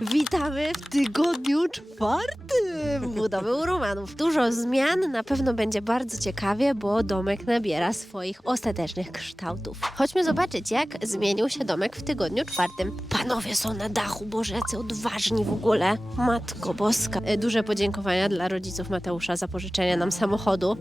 Witamy w tygodniu czwartym budowy u Romanów. Dużo zmian, na pewno będzie bardzo ciekawie, bo domek nabiera swoich ostatecznych kształtów. Chodźmy zobaczyć, jak zmienił się domek w tygodniu czwartym. Panowie są na dachu, Boże, jacy odważni w ogóle. Matko Boska. Duże podziękowania dla rodziców Mateusza za pożyczenie nam samochodu.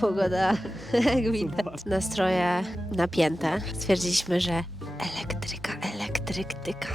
Pogoda, jak widać. Nastroje napięte. Stwierdziliśmy, że elektryka, elektryka.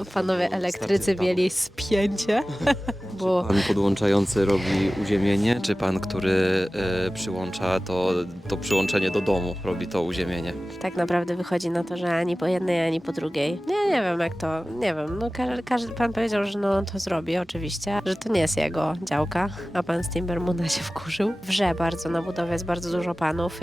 Panowie elektrycy mieli spięcie, bo Pan podłączający robi uziemienie, czy pan, który e, przyłącza to, to przyłączenie do domu, robi to uziemienie? tak naprawdę wychodzi na to, że ani po jednej, ani po drugiej. Nie, nie wiem jak to, nie wiem. No, każdy, każdy pan powiedział, że no to zrobi oczywiście, że to nie jest jego działka, a pan z Timbermuna się wkurzył. Wrze bardzo na budowie, jest bardzo dużo panów.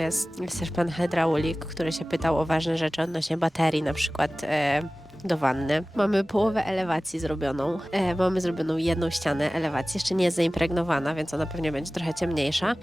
Jest, jest też pan hydraulik, który się pytał o ważne rzeczy odnośnie baterii, na przykład e, do wanny. Mamy połowę elewacji zrobioną. E, mamy zrobioną jedną ścianę elewacji. Jeszcze nie jest zaimpregnowana, więc ona pewnie będzie trochę ciemniejsza.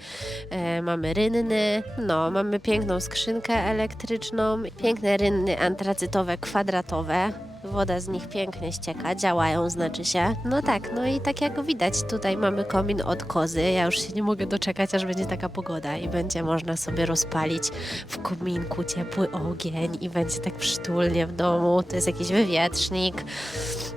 E, mamy rynny, no, mamy piękną skrzynkę elektryczną, piękne rynny antracytowe, kwadratowe. Woda z nich pięknie ścieka, działają, znaczy się. No tak, no i tak jak widać, tutaj mamy komin od kozy. Ja już się nie mogę doczekać, aż będzie taka pogoda i będzie można sobie rozpalić w kominku ciepły ogień i będzie tak przytulnie w domu. To jest jakiś wywietrznik.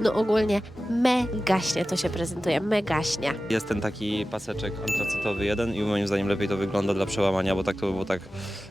No ogólnie megaśnie to się prezentuje, megaśnie. Jest ten taki paseczek antracytowy jeden i moim zdaniem lepiej to wygląda dla przełamania, bo tak to by było tak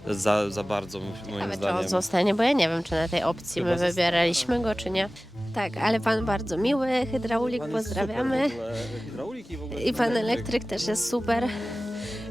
za, za bardzo, moim Ciekawe, czy zdaniem. on zostanie, bo ja nie wiem, czy na tej opcji my Chyba zosta- wybieraliśmy go, czy nie. Tak, ale pan bardzo miły, hydraulik, Pan jest pozdrawiamy. super w ogóle, hydraulik i w ogóle I pan elektryk też jest super.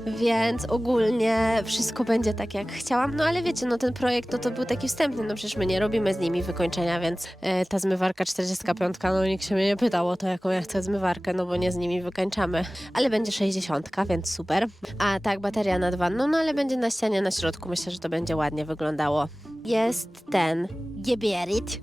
Więc ogólnie wszystko będzie tak, jak chciałam. No ale wiecie, no ten projekt no, to był taki wstępny, no przecież my nie robimy z nimi wykończenia, więc e, ta zmywarka 45, no nikt się mnie nie pytał o to, jaką ja chcę zmywarkę, no bo nie z nimi wykończamy. Ale będzie 60, więc super. A tak, bateria nad wanną, no ale będzie na ścianie na środku, myślę, że to będzie ładnie wyglądało. Jest ten Gebierit.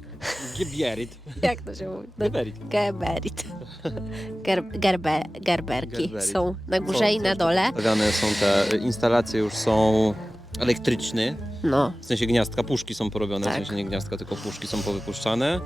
Gebierit. Jak to się mówi? No. Geberit. Ger, gerbe, gerberki Gerberit. są na górze Są i na dole. Stawiane są te instalacje już są elektryczne, No, w sensie gniazdka, puszki są porobione, Tak. w sensie nie gniazdka, tylko puszki są powypuszczane.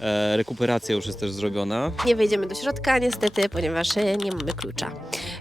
E, rekuperacja już jest też zrobiona. nie wejdziemy do środka niestety, ponieważ e, nie mamy klucza.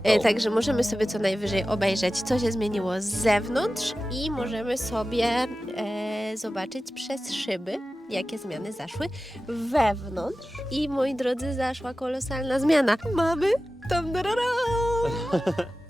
E. Także możemy sobie co najwyżej obejrzeć, co się zmieniło z zewnątrz i możemy sobie e, zobaczyć przez szyby, jakie zmiany zaszły wewnątrz. I moi drodzy, zaszła kolosalna zmiana. Mamy tam!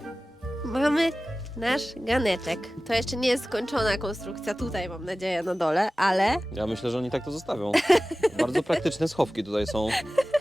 Mamy nasz ganeczek. To jeszcze nie jest skończona konstrukcja tutaj, mam nadzieję, na dole, ale, Ja myślę, że oni tak to zostawią. Bardzo praktyczne schowki tutaj są.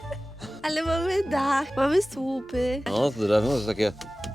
ale mamy dach, mamy słupy. No, to drewno jest takie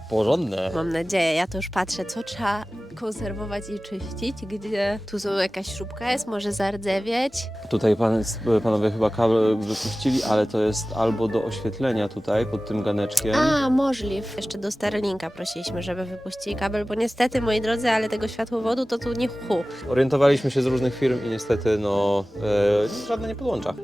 porządne. Mam nadzieję, ja to już patrzę, co trzeba konserwować i czyścić, gdzie tu są jakaś śrubka jest, może zardzewieć. Tutaj pan, panowie chyba kabel wypuścili, ale to jest albo do oświetlenia tutaj pod tym ganeczkiem. A, możliw. Jeszcze do Starlinka prosiliśmy, żeby wypuścili kabel, bo niestety, moi drodzy, ale tego światłowodu to tu nie hu. Orientowaliśmy się z różnych firm i niestety no e, żadne nie podłącza. To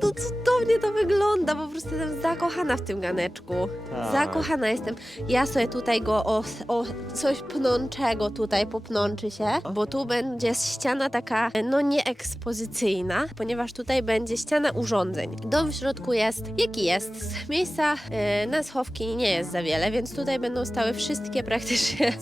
cudownie to wygląda, po prostu jestem zakochana w tym ganeczku. Tak. Zakochana jestem. Ja sobie tutaj go o, o coś pnączego tutaj popnączy się, bo tu będzie ściana taka, no nieekspozycyjna, ponieważ tutaj będzie ściana urządzeń. Dom w środku jest, jaki jest. Miejsca e, na schowki nie jest za wiele, więc tutaj będą stały wszystkie praktycznie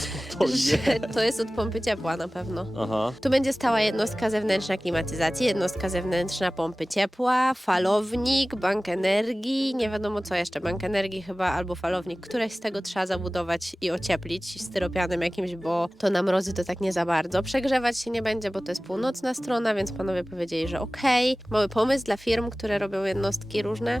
to rzeczy. To jest od pompy ciepła na pewno. Aha. Tu będzie stała jednostka zewnętrzna klimatyzacji, jednostka zewnętrzna pompy ciepła, falownik, bank energii, nie wiadomo co jeszcze, bank energii chyba albo falownik. Któreś z tego trzeba zabudować i ocieplić styropianem jakimś, bo to na mrozy to tak nie za bardzo. Przegrzewać się nie będzie, bo to jest północna strona, więc panowie powiedzieli, że okej. Mały pomysł dla firm, które robią jednostki różne,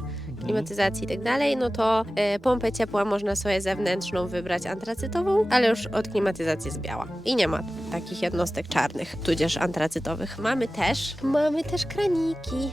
klimatyzacji i tak dalej, no to e, pompę ciepła można sobie zewnętrzną wybrać antracytową, ale już od klimatyzacji jest biała. I nie ma takich jednostek czarnych, tudzież antracytowych. Mamy też, mamy też kraniki.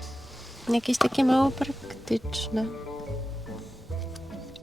Jakieś takie mało praktyczne.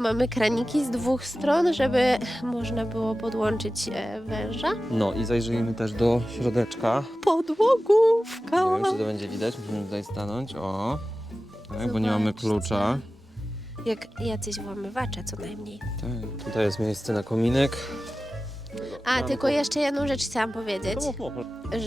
Mamy kraniki z dwóch stron, żeby można było podłączyć e, węża. No i zajrzyjmy też do środeczka. Podłogówka! Nie wiem, czy to będzie widać, musimy tutaj stanąć. O. Tak, bo nie mamy Zobaczcie. klucza. Jak jacyś włamywacze co najmniej. Tak. Tutaj jest miejsce na kominek. A, tylko jeszcze jedną rzecz chciałam powiedzieć,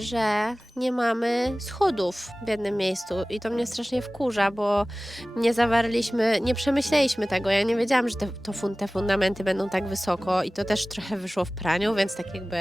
że nie mamy schodów w jednym miejscu i to mnie strasznie wkurza, bo nie zawarliśmy, nie przemyśleliśmy tego. Ja nie wiedziałam, że te, to, fun- te fundamenty będą tak wysoko i to też trochę wyszło w praniu, więc tak jakby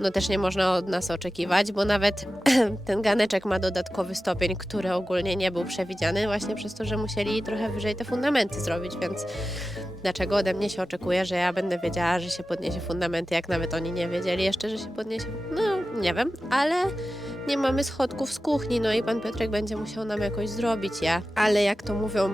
no też nie można od nas oczekiwać, bo nawet ten ganeczek ma dodatkowy stopień, który ogólnie nie był przewidziany właśnie przez to, że musieli trochę wyżej te fundamenty zrobić, więc dlaczego ode mnie się oczekuje, że ja będę wiedziała, że się podniesie fundamenty, jak nawet oni nie wiedzieli jeszcze, że się podniesie? No, nie wiem, ale nie mamy schodków z kuchni, no i pan Piotrek będzie musiał nam jakoś zrobić je. Ale jak to mówią,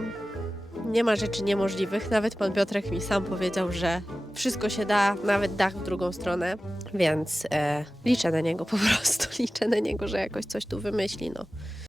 nie ma rzeczy niemożliwych. Nawet pan Piotrek mi sam powiedział, że wszystko się da, nawet dach w drugą stronę, więc e, liczę na niego po prostu. Liczę na niego, że jakoś coś tu wymyśli, no.